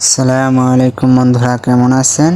আসসালামু আলাইকুম বন্ধুরা, কেমন আছেন?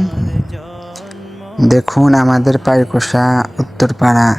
দেখুন আমাদের পাইকোষা উত্তরপাড়া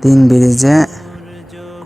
তিন ব্রিজে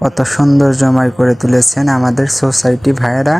কত সুন্দর জমাই করে তুলেছেন আমাদের সোসাইটি ভাইয়েরা।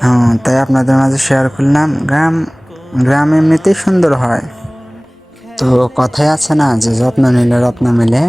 হ্যাঁ তাই আপনাদের মাঝে শেয়ার করলাম, গ্রাম গ্রাম এমনিতেই সুন্দর হয়। তো কথায় আছে না, যে যত্ন নিলে রত্ন মিলে,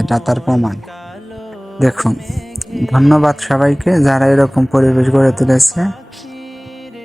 এটা তার প্রমাণ। দেখুন। ধন্যবাদ সবাইকে যারা এরকম পরিবেশ গড়ে তুলেছে।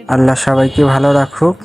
আল্লাহ সবাইকে ভালো রাখুক।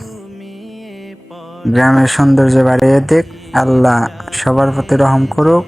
গ্রামের সৌন্দর্য বাড়িয়ে দেখ আল্লাহ সবার প্রতি রহম করুক।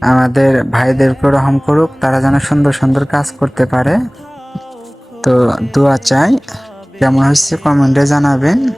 আমাদের ভাইদেরকে রহম করুক। তারা যেন সুন্দর সুন্দর কাজ করতে পারে। তো দোয়া চাই। কেমন হচ্ছে কমেন্টে জানাবেন।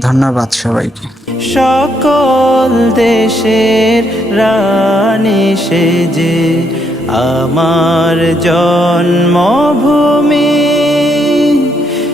ধন্যবাদ সবাইকে। সকল দেশের রানী সেজে আমার জন্মভূমি।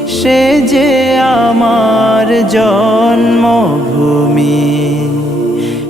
সে যে আমার জন্মভূমি।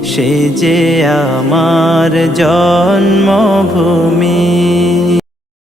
সে যে আমার জন্মভূমি।